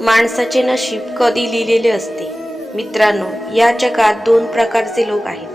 माणसाचे नशीब कधी लिहिलेले असते? मित्रांनो या जगात दोन प्रकारचे लोक आहेत.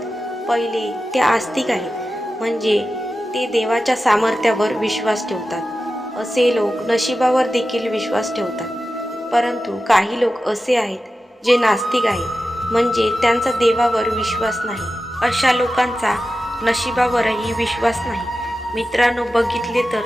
पहिले ते आस्तिक आहेत. म्हणजे ते देवाच्या सामर्थ्यावर विश्वास ठेवतात. असे लोक नशिबावर देखील विश्वास ठेवतात. परंतु काही लोक असे आहेत जे नास्तिक आहेत. म्हणजे त्यांचा देवावर विश्वास नाही. अशा लोकांचा नशिबावरही विश्वास नाही. मित्रांनो बघितले तर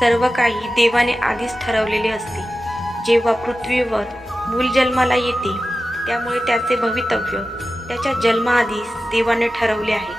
सर्व काही देवाने आधीच ठरवलेले असते. जेव्हा पृथ्वीवर मूल जन्माला येते त्यामुळे त्याचे भवितव्य त्याच्या जन्माआधीच देवाने ठरवले आहे.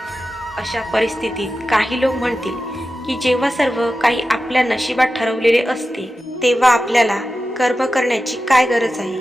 अशा परिस्थितीत काही लोक म्हणतील की जेव्हा सर्व काही आपल्या नशिबात ठरवलेले असते तेव्हा आपल्याला कर्म करण्याची काय गरज आहे?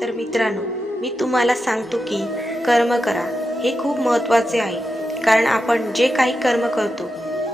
तर मित्रांनो मी तुम्हाला सांगतो की कर्म करा हे खूप महत्त्वाचे आहे. कारण आपण जे काही कर्म करतो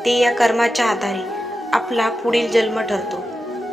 ते या कर्माच्या आधारे आपला पुढील जन्म ठरतो.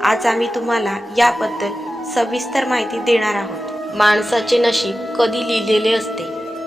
आज आम्ही तुम्हाला याबद्दल सविस्तर माहिती देणार आहोत. माणसाचे नशीब कधी लिहिलेले असते.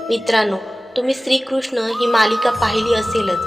मित्रांनो तुम्ही श्रीकृष्ण ही मालिका पाहिली असेलच.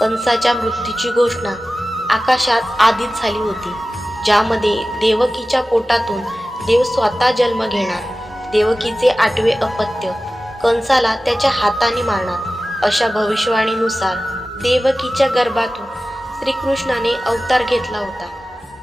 कंसाच्या मृत्यूची घोषणा आकाशात आधीच झाली होती ज्यामध्ये देवकीच्या पोटातून देव स्वतः जन्म घेणार. देवकीचे आठवे अपत्य कंसाला त्याच्या हाताने मारणार. अशा भविष्यवाणीनुसार देवकीच्या गर्भातून श्रीकृष्णाने अवतार घेतला होता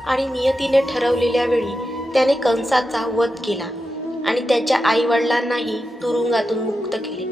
आणि नियतीने ठरवलेल्या वेळी त्याने कंसाचा वध केला आणि त्याच्या आईवडिलांनाही तुरुंगातून मुक्त केले.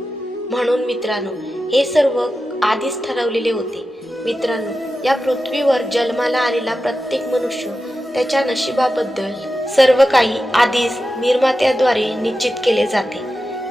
म्हणून मित्रांनो हे सर्व आधीच ठरवलेले होते. मित्रांनो या पृथ्वीवर जन्माला आलेला प्रत्येक मनुष्य त्याच्या नशिबाबद्दल सर्व काही आधीच निर्मात्याद्वारे निश्चित केले जाते.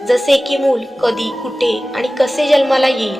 जसे की मूल कधी कुठे आणि कसे जन्माला येईल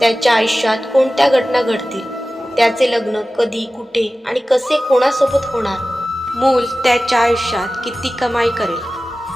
त्याच्या आयुष्यात कोणत्या घटना घडतील त्याचे लग्न कधी कुठे आणि कसे कोणासोबत होणार मूल त्याच्या आयुष्यात किती कमाई करेल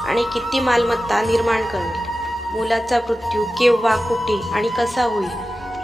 आणि किती मालमत्ता निर्माण करेल? मुलाचा मृत्यू केव्हा कुठे आणि कसा होईल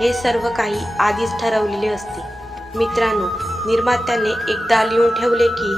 हे सर्व काही आधीच ठरवलेले असते. मित्रांनो निर्मात्याने एकदा लिहून ठेवले की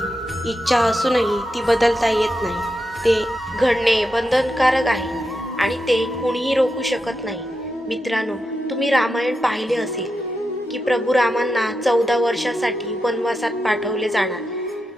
इच्छा असूनही ती बदलता येत नाही. ते घडणे बंधनकारक आहे आणि ते कुणीही रोखू शकत नाही. मित्रांनो तुम्ही रामायण पाहिले असेल की प्रभू रामांना चौदा वर्षासाठी वनवासात पाठवले जाणार.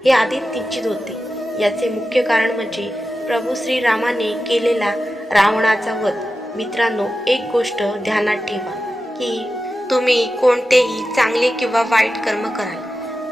हे आधीच निश्चित होते. याचे मुख्य कारण म्हणजे प्रभू श्रीरामाने केलेला रावणाचा वध. मित्रांनो एक गोष्ट ध्यानात ठेवा की तुम्ही कोणतेही चांगले किंवा वाईट कर्म कराल.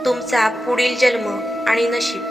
तुमचा पुढील जन्म आणि नशीब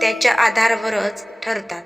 त्याच्या आधारावरच ठरतात.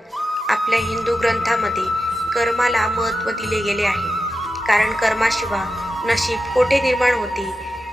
आपल्या हिंदू ग्रंथामध्ये कर्माला महत्त्व दिले गेले आहे. कारण कर्माशिवाय नशीब कोठे निर्माण होते?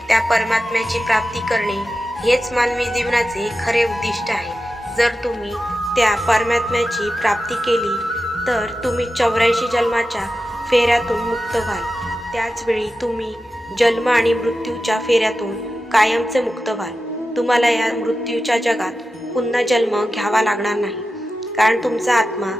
त्या परमात्म्याची प्राप्ती करणे हेच मानवी जीवनाचे खरे उद्दिष्ट आहे. जर तुम्ही त्या परमात्म्याची प्राप्ती केली तर तुम्ही चौऱ्याऐंशी जन्माच्या फेऱ्यातून मुक्त व्हाल. त्याचवेळी तुम्ही जन्म आणि मृत्यूच्या फेऱ्यातून कायमचे मुक्त व्हाल. तुम्हाला या मृत्यूच्या जगात पुन्हा जन्म घ्यावा लागणार नाही. कारण तुमचा आत्मा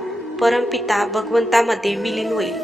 परमपिता भगवंतामध्ये विलीन होईल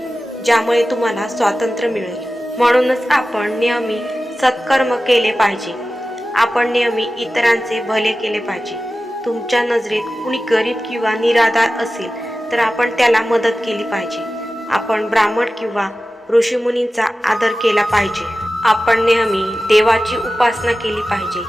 ज्यामुळे तुम्हाला स्वातंत्र्य मिळेल. म्हणूनच आपण नेहमी सत्कर्म केले पाहिजे. आपण नेहमी इतरांचे भले केले पाहिजे. तुमच्या नजरेत कुणी गरीब किंवा निराधार असेल तर आपण त्याला मदत केली पाहिजे. आपण ब्राह्मण किंवा ऋषीमुनींचा आदर केला पाहिजे. आपण नेहमी देवाची उपासना केली पाहिजे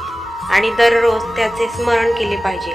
आणि दररोज त्याचे स्मरण केले पाहिजे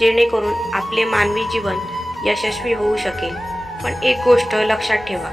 जेणेकरून आपले मानवी जीवन यशस्वी होऊ शकेल. पण एक गोष्ट लक्षात ठेवा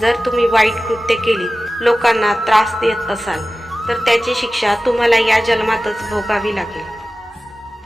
जर तुम्ही वाईट कृत्य केली लोकांना त्रास देत असाल तर त्याची शिक्षा तुम्हाला या जन्मातच भोगावी लागेल.